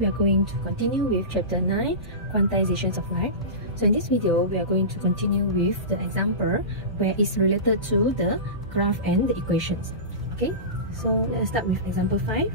we are going to continue with chapter 9, quantizations of light. So in this video, we are going to continue with the example where it's related to the graph and the equations. Okay, so let's start with example 5.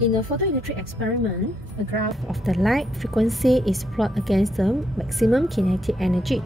In a photoelectric experiment, a graph of the light frequency is plotted against the maximum kinetic energy.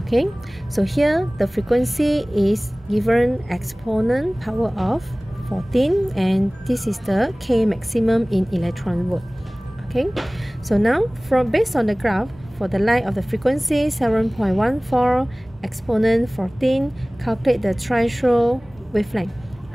Okay, so here the frequency is given exponent power of 14 and this is the K maximum in electron volt. Okay, so now from based on the graph for the light of the frequency 7.14 exponent 14, calculate the threshold wavelength.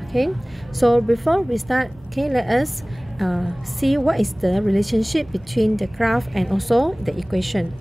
Okay, so before we start, okay, let us uh, see what is the relationship between the graph and also the equation.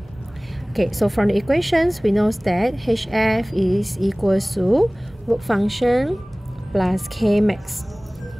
Okay, so from the equations, we know that HF is equal to work function plus k max.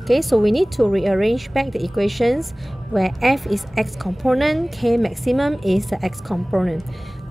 Okay, so we need to rearrange back the equations where f is x component, k maximum is the x component.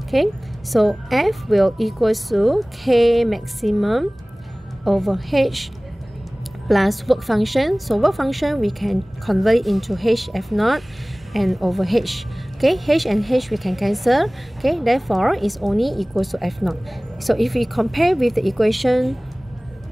Okay, so f will equal to k maximum over h plus work function. So work function we can convert into hf naught and over h. Okay, h and h we can cancel. Okay, therefore it's only equals to f naught. So if we compare with the equation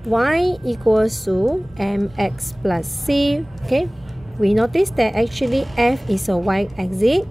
y equals to mx plus c okay? We notice that actually f is a y axis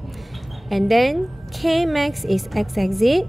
and then k max is x axis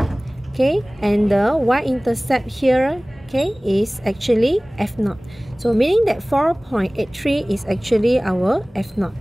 okay? And the y-intercept here okay is actually f naught so meaning that 4.83 is actually our f naught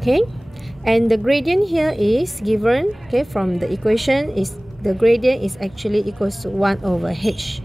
okay? And the gradient here is given okay from the equation is the gradient is actually equals to 1 over h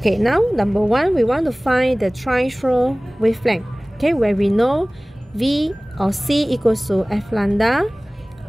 Okay, now number one, we want to find the threshold wavelength. Okay, where we know V or C equals to F lambda.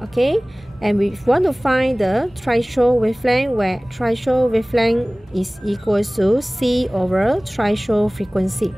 Okay, and we want to find the threshold wavelength where threshold wavelength is equal to C over threshold frequency.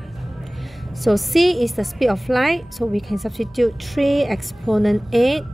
So C is the speed of light, so we can substitute 3 exponent 8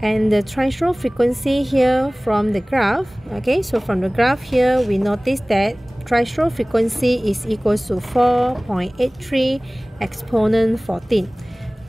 and the threshold frequency here from the graph okay so from the graph here we notice that threshold frequency is equal to 4.83 exponent 14.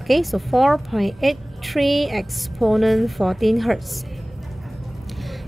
Okay, so 4.83 exponent 14 hertz.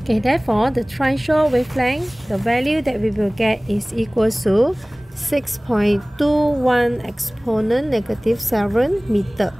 Okay, therefore the threshold wavelength, the value that we will get is equal to 6.21 exponent negative 7 meter.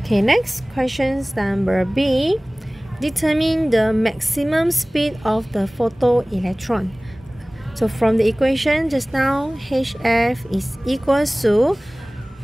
Okay, next questions number B. Determine the maximum speed of the photoelectron. So from the equation just now, HF is equal to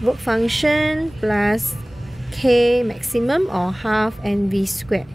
work function plus K maximum or half NV squared.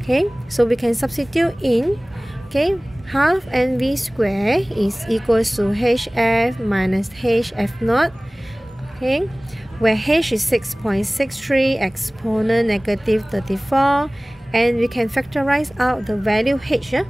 Okay, so we can substitute in, okay, half NV squared is equal to HF minus HF naught, okay, where H is 6.63 exponent negative 34, and we can factorize out the value H, yeah?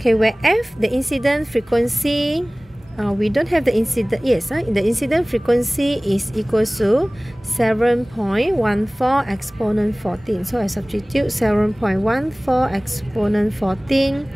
Okay, where F, the incident frequency, uh, we don't have the incident, yes, uh, the incident frequency is equal to 7.14 exponent 14. So I substitute 7.14 exponent 14.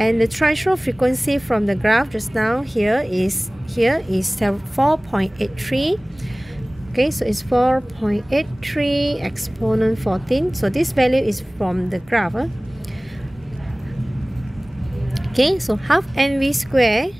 And the threshold frequency from the graph just now here is here is 4.83. Okay, so it's 4.83 exponent 14. So this value is from the graph. Uh. Okay, so half mv square.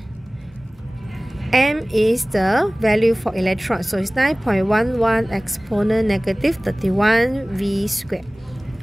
m is the value for electron. So it's 9.11 exponent negative 31 v square.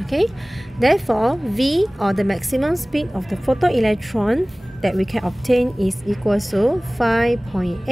Okay, therefore v or the maximum speed of the photoelectron that we can obtain is equal to 5.8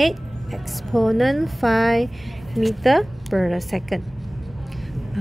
exponent 5 meter per second.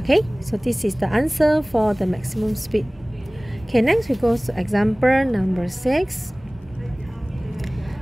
Okay, so this is the answer for the maximum speed. Okay, next we go to example number 6.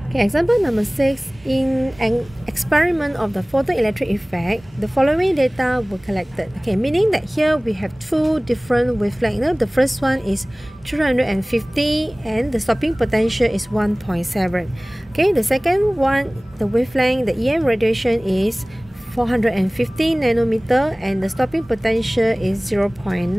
Okay, example number 6. In an experiment of the photoelectric effect, the following data were collected. Okay, meaning that here we have two different wavelengths. The first one is 350 and the stopping potential is 1.7. Okay, the second one, the wavelength, the EM radiation is 450 nanometer and the stopping potential is 0.9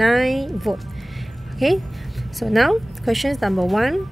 volt. Okay, so now, questions number one.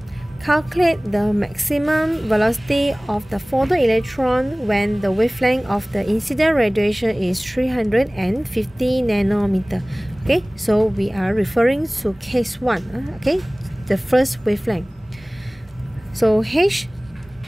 calculate the maximum velocity of the photoelectron when the wavelength of the incident radiation is 350 nanometer. Okay, so we are referring to case 1, okay, the first wavelength. So H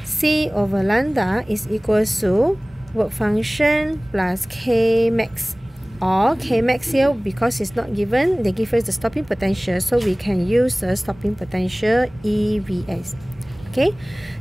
C over lambda is equal to work function plus K max or K max here because it's not given they give us the stopping potential. So we can use the stopping potential EVS okay?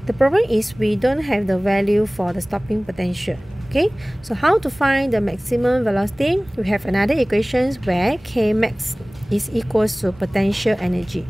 The problem is we don't have the value for the stopping potential. Okay? So how to find the maximum velocity? We have another equations where K max is equal to potential energy.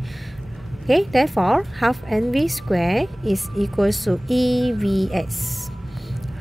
Okay? Therefore half NV square is equal to EVS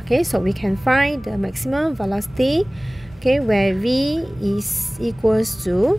okay? So we can find the maximum velocity okay where v is equals to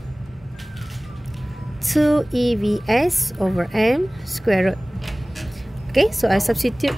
2 evs over m square root. Okay so i substitute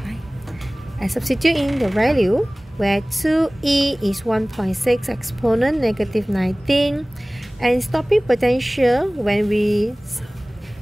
i substitute in the value where 2e is 1.6 exponent negative 19 and stopping potential when we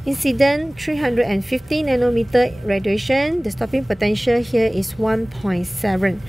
incident 350 nanometer radiation the stopping potential here is 1.7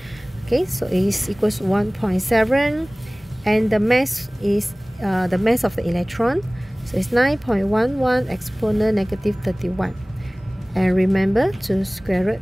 okay so it is equals 1.7 and the mass is uh, the mass of the electron. So it's 9.11 exponent negative 31 and remember to square root.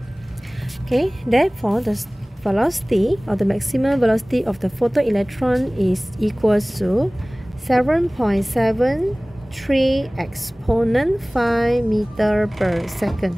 Okay therefore the velocity or the maximum velocity of the photoelectron is equals to 7.73 exponent 5 meter per second.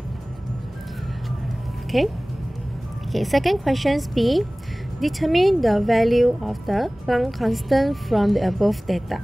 Okay okay second question B Determine the value of the Planck constant from the above data.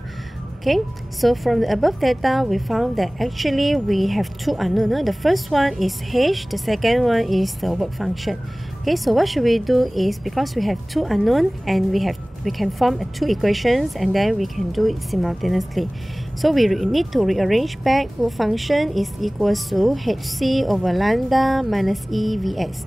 Okay, so from the above data, we found that actually we have two unknown. The first one is h, the second one is the work function. Okay, so what should we do is because we have two unknown and we have we can form two equations and then we can do it simultaneously. So we need to rearrange back work function is equals to hc over lambda minus evs.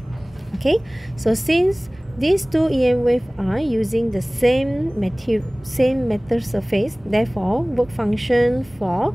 Okay, so since these two EM waves are using the same material, same metal surface. Therefore, work function for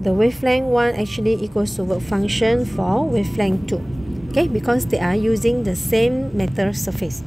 the wavelength 1 actually equals to work function for wavelength 2. Okay, because they are using the same metal surface.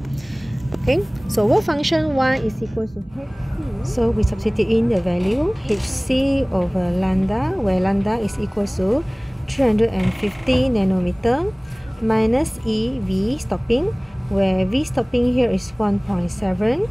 Okay, so work function 1 is equal to hc. So we substitute in the value hc over lambda, where lambda is equal to 350 nanometer minus EV stopping where V stopping here is 1.7.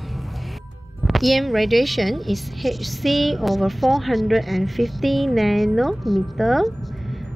EM radiation is Hc over 450 nanometer.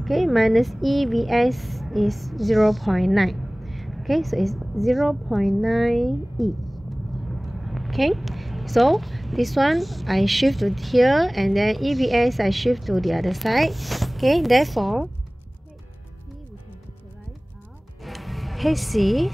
Okay, minus EVS is 0.9. Okay, so it's 0.9 E. Okay, so this one I shift to here and then EVS I shift to the other side. Okay, therefore, HC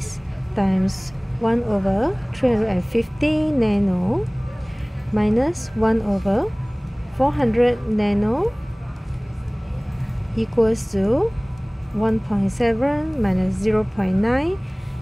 times 1 over 350 nano minus 1 over 400 nano equals to 1.7 minus 0.9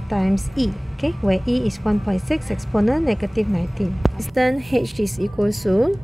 times E okay where E is 1.6 exponent negative 19 then H is equal to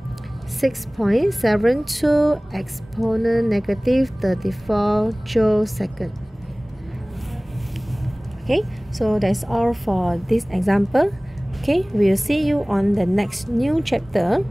6.72 exponent negative 34 joule second okay so that's all for this example. Okay we'll see you on the next new chapter.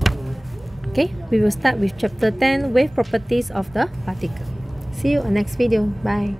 Okay we will start with chapter 10 wave properties of the particle. See you on next video. Bye